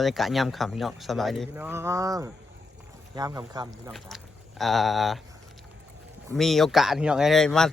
บรรยากาศยามค่ำพี่น้องสบายดีพี่น้องยามคำคำๆพี่น้องจ้าอ่า มีโอกาสพี่น้องได้มา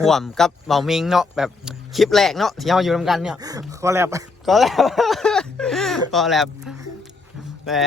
ห่วมกับเบามิงเนาะแบบคลิปแรกเนาะที่เราอยู่นำกันเนี่ยก็แลบก็แล้วก็แล้วแต่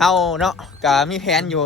เอาเนาะก็มีแผนอยู่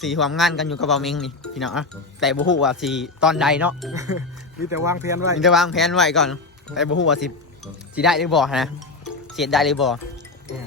สีห่วมงานกันอยู่กับเบามิงนี่พี่น้องอะแต่บ่ฮู้ว่าสีตอนใดเนาะมีแต่วางเพียนไว้มันจะวางแผนไว้ก่อนแต่บ่ฮู้ว่าสิสิได้หรือบ่นะ เสียได้หรือบ่เนี่ย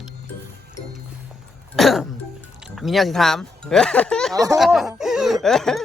มีแนวสิถาม เอา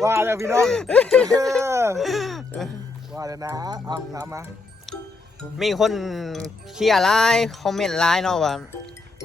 ว่าแล้วพี่น้องเออว่าแล้วนะเอาถามมามีคนเชียร์ไลน์คอมเมนต์ไลน์เนาะว่า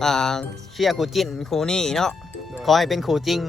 อ่าเชียร์ครูจินครูนี่เนาะขอให้เป็นครูจริง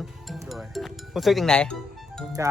โดยรู้สึกจังไดจะ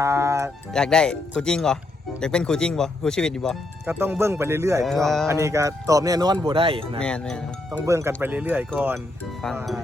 อยากได้ครูจริงเหรอ อยากเป็นครูจริงบ่ครูชีวิตดีบ่ ก็ต้องเบิ้งไปเรื่อยๆพี่น้องเอออั อันนี้ก็ตอบแน่นอนบ่ได้นะแม่นแม่นต้องเบิ้งกันไปเรื่อยๆก่อนฟังว่า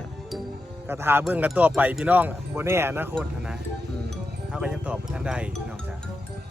กระทาเบิ้งกันต่อไปพี่น้องบ่แน่อนาคตนะอืมเขาก็ยังตอบบ่ทันได้พี่น้องจ้า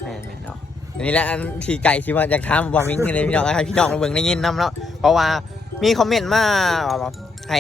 แม่นแม่นเนาะอันนี้แหละอันที่ไก่ที่ว่าอยากถามบ่มิงเลยพี่น้องให้พี่น้องมาเบิ่งได้ยินนํเนาะเพราะว่ามีคอมเมนต์มาว่าแบบให้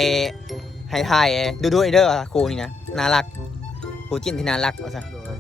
ให้ถ่ายดูดูไอเด้อครูนี่นะน่ารักครูจินที่น่ารักว่าซะโดย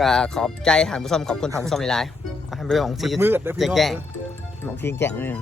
ก็ขอบใจท่านผู้ชมขอบคุณท่านผู้ชมหลายๆให้ไปของซีมืดๆเด้อพี่น้องแจ้งหมองทีแก่งนี่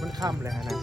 มันค่ำเลยฮะนะ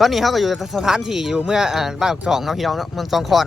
ตอนนี้เขาก็อยู่สถานที่อยู่เมื่ออ่าบ้านสองเนาะพี่น้องเนาะเมืองสองคอน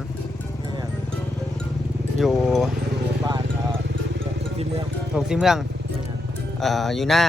เนี่ยอยู่อยู่บ้านเอ่อที่เมืองตรงที่เมืองเอ่ออยู่หน้า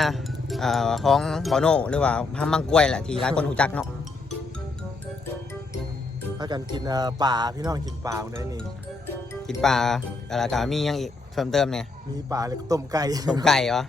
เอ่อของบอโนหรือว่าฮัมมังกล้วยแหละที่หลายคนรู้จักเนาะถ้ากันกินเอ่อป่าพี่น้องกินป่าได้นี่ กินปลาอะไรก็มีหยังอีกเพิ่มเติมเนี่ยมีป่าแล้วก็ต้มไก่ต้มไก่เหรอ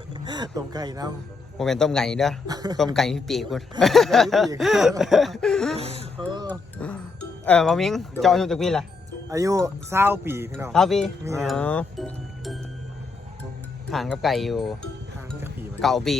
ต้มไก่น้โมเป็นต้มไก่นี่เด้อต้มไก่ที่ปีกคุณำเออเออมามิงเจาะอยู่จากพี่ล่ะอายุเศร้าปีพี่น้องครับพี่มีอ๋อห่างกับไก่อยู่ทางจะปีมันเก่าปี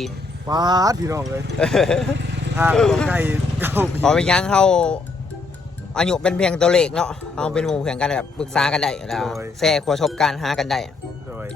ว้าดพี่น้องเลยทางต้มไก่เก้าปีพอไปยังเขา อายุเป็นเพียงตัวเลขเนาะเอาเป็นหมู่เพียงกันแบบปรึกษากันได้แล้วแชร์ประสบการณ์หากันได้ โดย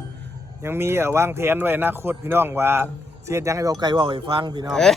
ยังมีเอ่อวางแผนไว้อนาคตพี่น้องว่าเสียดยังให้เราไก่เว่าให้ฟังพี่น้องเอ้ย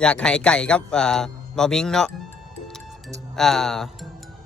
อยากให้ไก่กับเอ่อบอมิงเนาะเอ่อ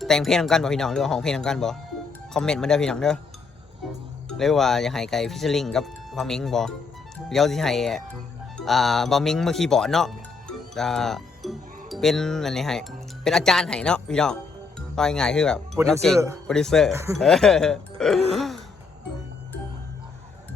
แต่งเพลงนำกันบ่พี่น้องหรือว่าห้องเพลงนำกันบ่คอมเมนต์มาเด้อพี่น้องเด้อหรือว่าอยากให้ไก่ฟิชเชอร์ลิงกับบอมิงบ่เดี๋ยวสิให้อ่าบอมิงมือคีย์บอร์ดเนาะอ่า เป็นอันนี้ให้เป็นอาจารย์ให้เนาะพี่น้องก็ง่ายๆคือแบบโปรดิวเซอร์โปรดิวเซอร์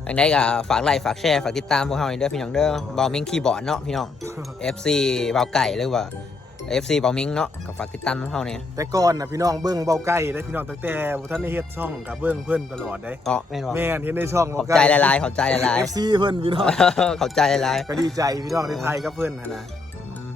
อันไหนก็ฝากไลค์ฝากแชร์ฝากติดตามพวกเราเด้อพี่น้องเด้อบอมิงคีย์บอร์ดเนาะพี่น้อง FC เบาไก่หรือว่า FC เบามิงเนาะก็ฝากติดตามพวกเราเนี่ยแต่ก่อนนะพี่น้องเบิ้งเบาไก่ได้พี่น้องตั้งแต่บ่ท่านได้เฮ็ดช่องกับเบิ้งเพิ่นตลอดได้อ๋อแม่นบ่แม่นเห็นในช่องขอบใจหลายๆขอบใจหลายเอฟซีเพิ่นพี่น้องๆขอบใจหลายก็ดีใจพี่น้องได้ไทยกับเพิ่นหั้นนะๆอืม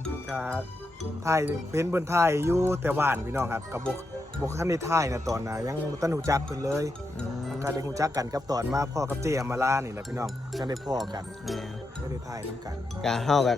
ก็ไทยเพิ่นเพิ่นไทยอยู่แต่บ้านพี่น้องครับกับบกบกท่านได้ไทยนะตอนน่ะยังบ่ทันรู้จักเพิ่นเลยอืมก็ได้รู้จักกันกับตอนมาพ่อกับเจอมาลานี่แหละพี่น้องจังได้พ่อกันแม่นก็ได้ไทยนํกันก็เฮากัน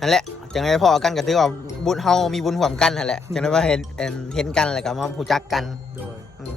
นั่นแหละจังไดพอกันก็ถือว่าบุญเฮามีบุญร่วมกันนั่นแหละจังไดว่าเห็นเห็นเห็นกันแล้วก็มารู้จักกัน โดยอืม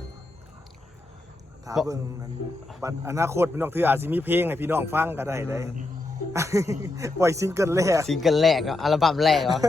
ถ้าเบิ่งอันบัดอนาคตพี่น้องถืออาจสิมีเพลงให้พี่น้องฟังก็ได้เลย ปล่อยซิงเกิลแรก ซิงเกิลแรกเนาะอัลบั้มแรกเนาะ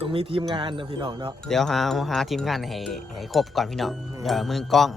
ต้องมีทีมงานนะพี่น้องเนาะ เดี๋ยวหาหาทีมงานให้ให้ครบก่อนพี่น้องอืมเอ่อมือกล้อง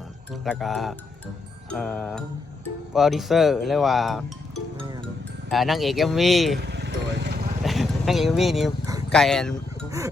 แล้วก็เอ่อโปรดิวเซอร์เรียกว่าแม่นเอ่อนางเอก MV โดยนางเอก MV นี่ไก่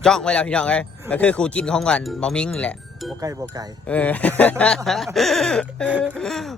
จ้องไว้แล้วพี่น้องเอ้ยก็คือครูจินของกันบอมิงนี่แหละ บ่ไกลบ่ไกลเออ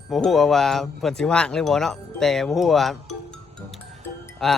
บ่ฮู้ว่าเพิ่นสิว่างหรือบ่เนาะแต่บ่ฮู้ว่าอ่า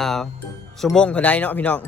ชั่วโมงเท่าใดเนาะพี่น้อง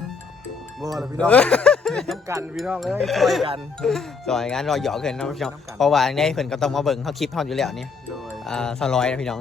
บ่ล่ะพี่น้องน้ำกันพี่น้องเอ้ยช่วยกันซอยงานรอหยอกเพิ่นเนาะพี่น้องน้ำกันเพราะว่าในเพิ่นก็ต้องมาเบิ่งเฮาคลิปเฮาอยู่แล้วนี่โดยอ่าสร้อยนะพี่น้อง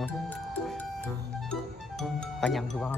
ปัญญังคือว่า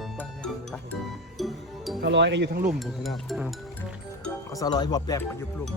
สร้อยก็อยู่ทั้งลุ่มผมพี่น้องอืมเอาสร้อยบอบแปลกมาอยู่ลุ่ม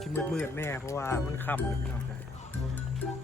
มันชิมืดมืดๆแน่เพราะว่ามันค่ำเลยพี่น้อง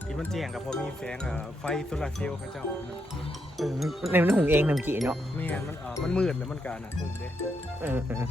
ที่มันแจ้งกับพอมีแสงเอ่อไฟโซลาร์เซลล์เขาเจ้าพี่น้องเออในมันหุงเองนำกี่เนาะแม่นมันเออมันมืดแล้วมันการนะผมเด้เออเออ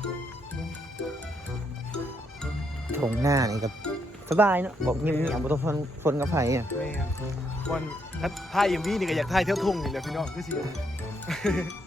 ถงหน้านี่ก็สบายเนาะบอกเงียบๆบ่ต้องทนทนกับไผอะแม่นวันถ้าถ่ายเอ็มวีนี่ก็อยากถ่ายเที่ยวทุ่งนี่แหละพี่น้องคือสิ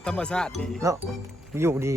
ธรรมชาติดีเนาะอยู่ดี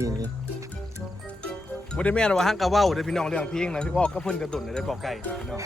บ่ได้แม่นว่าฮังกะเว้าเด้อพี่น้องเรื่องเพลงนะพี่บอกก็เพิ่นกระตุนได้บอกไก่พี่น้อง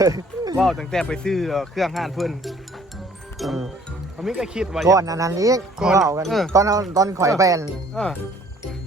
เว้าตั้งแต่ไปซื้อเครื่องห้านเพิ่นเออผมมีก็คิดว่าก่อนอันนั้นนี้ก่ก่ออนนเอากันเออ ตอนเอาตอนข่อยแฟนเออ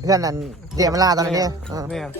เพื่อนนั้นเสียเวลาตอนนี้เออแม่น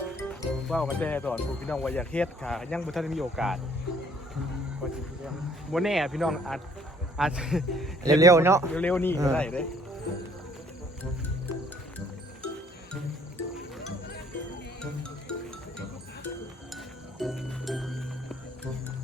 เว้ากันแต่ตอนพี่น้องว่าอยากเฮ็ดค่ะยังบ่ทันได้มีโอกาสว่าสิเรื่องบ่แน่พี่น้องอาจอาจเร็วๆเนาะ เร็วๆนี่ก็ได้เด้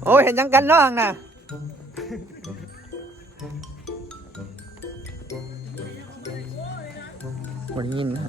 โอ้ยเห็นยังกันเนาะอังน่ะบนยินนะ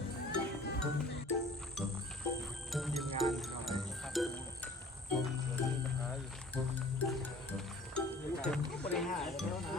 ทีมงานหน่อยครับ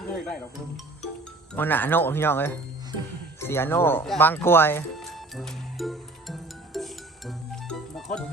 เลิกได้หรอกคุณโอหนาโนพี่น้องเอ้ยเสียโนบางกรวย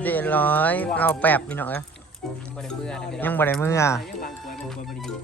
เรียบร้อยเราแปบพี่น้องเอ้ย ยัองงบ่ได้มือยังบางกลวยบางกลวยบ่ได้อยู่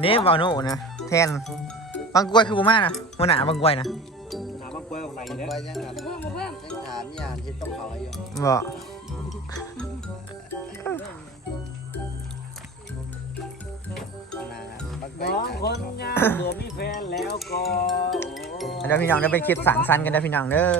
เน่บาโนนะแทนบางกรวยคือบูมานะโอหนาบางกรวยนะถามบางกลวยออกไปเด้อไปยังครับยังถามยานที่ต้องเขาอยู่บ่นาบักไปน้องคนงามบ่มีแฟนแล้วก็เดี๋ยวพี่น้องได้ไปคลิปสังสรรค์กันเด้อพี่น้องเด้อ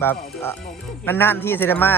แบบเอ่อนานๆที่เซนมา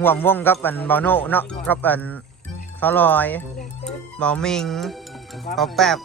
ห่วมวงกับอันเบาโนเนาะกับอันซอลอยเบามิงเขาแป๊บ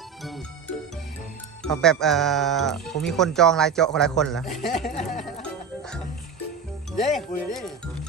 เขาแป๊บเอ่อผมมีคนจองหลายเจาะหลายคนเหรอเด้คุยเด้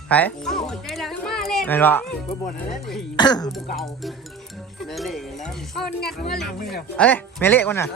ใครโอ้ยได้แล้วมาเล่นไม่รู้ไปบ่นนั่นนี่เก่านั่นเด็กนะเอางัดมาเล่นเอ้ยไม่เลขวันน่ะ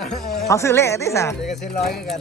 เขาซื้อเลขที่สามเด็กก็เส้นร้อยกัน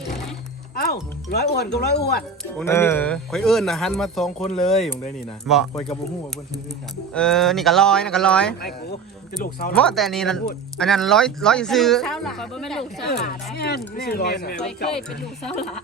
เอ้าร้อยอ้วนกับร้อยอ้วนวงเอนั้นนี่อ ข่อยเอิ้นนะหันมาสองคนเลยวงได้นี่นะบ่ ข่อยกับบ่ฮู้ว่าเพิ่นซื้อด้วยกันเออ นี่ก็ร้อยนี่ก็ร้อยไอ้กูจะลูกเสาเพราะแต่อันนี่นั่นอันนั้นร้อยร้อยซื้อเช้าหลังคอยเป็นลูกสาวหลาได้แม่นแม่นแม่นคอยเคยเป็นลูกสาวหลา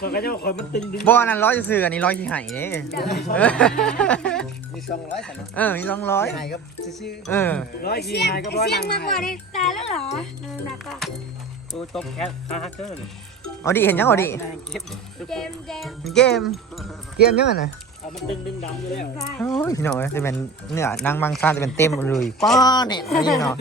คนก็จะว่าคนมันตึงดึงบ่อันนั้นร้อยซื้ออันนี้ร้อยที่ไห้เด้เออมีสองร้อยสันเออมีสองร้อยยังไงครับซื้อเออ ร้อยเสียี่ยงไงก็ร้อยเสียงนางมาบ่ได้ตายแล้วเหรอนักก็ ตัวตบแค่คาฮักเกอร์ เอาดิเห็นยังเอาดิเก็บเกมเกมเกมเกมยังไงนะเอามันดึงดึงดำอยู่แล้วใช่โอ้ยพี่น้องเอ้ยจะเป็นเนื้อนางบางซานจะเป็นเต็มหมดเลยป้าเนี่ยนี่เนาะ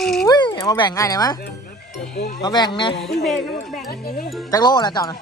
อุ้ยเอามาแบ่งง่ายเลยมั้ยมาแบ่งเนี่ยคุณเบงแบ่งนี้จักโลแล้วเจ้านะ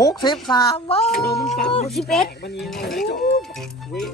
หกสิบสามว้าวดูมันปักสิบเอ็ดมันยังไงจบเว้ย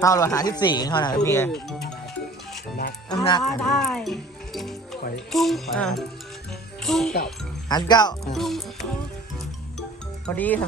เท่าเราหาสิบสี่เท่านั้นพี่เลยน้ำหนักได้ข่อยทุ่ง อ่าทุ่งหันเก้าทุ่งพอดีท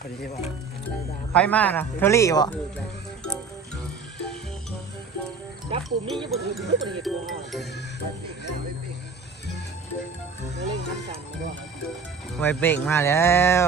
พอดีว่าำไฟมานะเทอรี่บ่จับปุ่มนี้ยังบ่ถึงไม่เป็นเหตุตัวเล่นน้ำกันบ่ไวเบรกมาแล้ว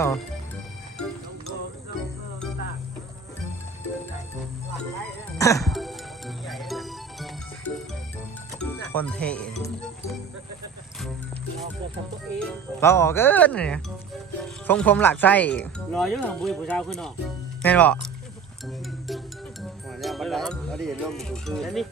คนเท่ ออกจากตัวเองเราออกเกินเนี่ยทรงผมหลักไส้รอยังหางบุยผู้ชายขึ้นออกเห็นบ่แล้วบันไดเอาดิร่มถูกคือแล้วนี่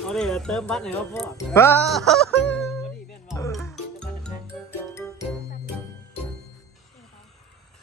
เอาดิเติมบัตรหน่อยครับพ่อเฮ้ยเอาดิเวียนบอก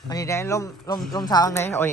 อันนี้ได้ล่มล่มล่มเท้าทางไหนโอ้ย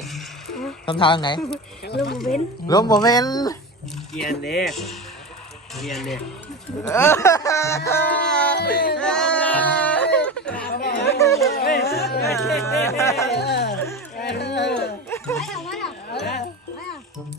ล่มเท้าทางไหนลูกเว้นล่มโมเมนต์เกียนเด้เกียนเด้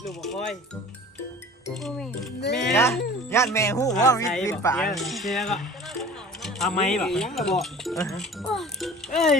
ลูกบอกคอยแม่แม่ญาติแม่หูว่ามีปีนป่าเชียก็ทำไมแบบยังระบอกเอ้ย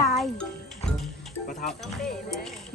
ตายปะเทา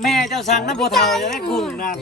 แม่เจ้าสั่งนะบัวเทาจะได้กุ้งนั่น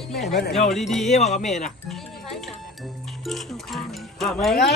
เดี๋ยวดีๆบอกกับแม่นะ ข้างทำไมล่ะ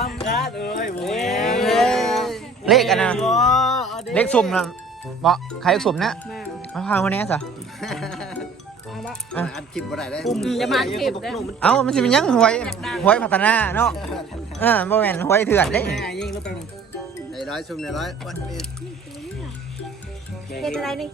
ลำคาดเอ้ยโว้ยเลขอันนะเลขสุ่มนะบอกใครเลขสุ่มนะแม่มาพาคนนี้สะอันจิบบ่ได้ได้ปุ่มจะมาเก็บได้เอ้ามันสิเป็นหยังหวยหวยพัฒนาเนาะเออบ่แม่นหวยเถื่อนเด้แม่ยิงก็เป็นในร้อยซุ่มในร้อยวันนี้เฮ็ดอะไรนี่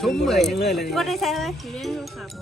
ชุ่มเลยจังเลยเลยก็ได้ใช้เลยอยู่เล่นโทรศัพท์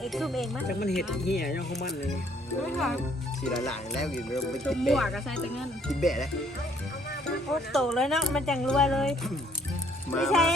เอกซุ่มเองมั้ยจังมันเห็ดเหี้ยยังของมันเลย ไม่ค่ะสีละหลังแล้วกินเริ่มไปจุกิมนหมเบะวกกับใส่แต่เงินกินเบะเลยโอ้โตเลยเนาะมันจังรวยเลยมาไม่ใช่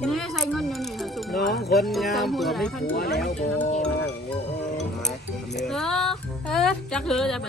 นี่ใช้เงินอยู่นี่ค่ะจุมหมน้วอกงคนงามตัวไม่ผัวแล้วโอ้มาทำเยอะเออเออจักเธอจะไป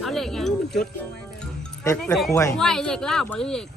เอาเหล็กไง จุด เล็กเล็กกล้วยไหวเหล็กล่าบ่เหล็ก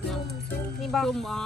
นี่บอกจุมอ๋อ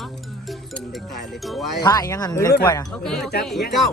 ชมเด็กไทยเด็กไว้ผ้าอีกอยังงั้นเล็กกล้วยนะโอเคโอเคจับเจ้า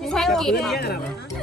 มีใครจับกินเพื่อนยังไง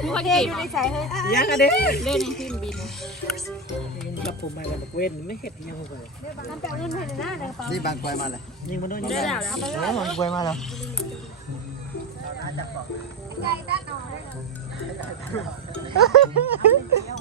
มีใครเทกิอนยู่ในสายเฮ้ยยังกันเด้เล่นในขึ้นบินกับผมมากับเว้นไม่เห็ดยังเลยทำแต่เงินให้หน้าเด้อเปล่านี่บางกลวยมาเลยยิงมันด้วยได้แล้วแล้วโอ้ยกล้วยมาแล้ว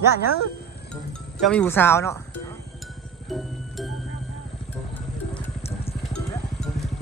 ย่านยังจะมีผู้สาวเนาะ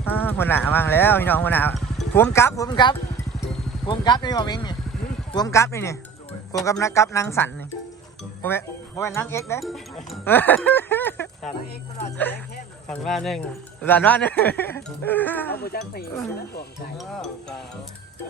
อ่าหัวหน้ามาแล้วพี่น้องหัวหน้าพวมกับพวมกับพวมกับนี่ว่าเม้งนี่พวมกับนี่นี่พวมกับนักกับนางสันนี่ผมเป็นผมเป็นนางเอ็กเด้สันสันว่าหนึ่งสันว่าเนี่ยเอาบูจักสีแล้วตัวไก่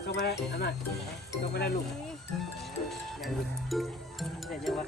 ก็ไม่ได้อันนั้นก็ไม่ได้ลูก เห็นยังวะ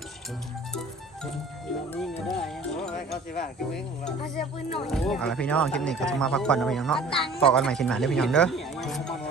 นี่เงินได้โอ้ยเขาสิว่าคือเม้งว่าเอาเสื้อปืนหน่อยเอาละพี่น้องคลิปนี้ก็จะมาพักผ่อนเอาไปอย่างเนาะปอกกันใหม่คลิปหน้าเด้อพี่น้องเด้อ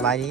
บายดี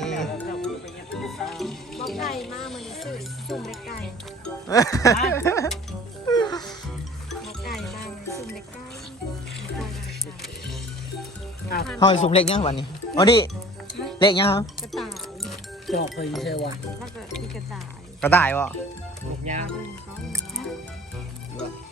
บอกไก่มาเหมือนสื่อซุ่มเล็กไก่บอกไก่มาเหมือนซุ่มเล็กไก่เฮ้ยสุ่มเล็กยังวันนี้อ๋อดิเล็กยังครับกระต่ายจอบเคยใช่ว่าแล้วก็มีกระต่ายกระต่ายวะ ลูกยา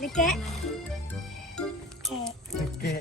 นี่แกะ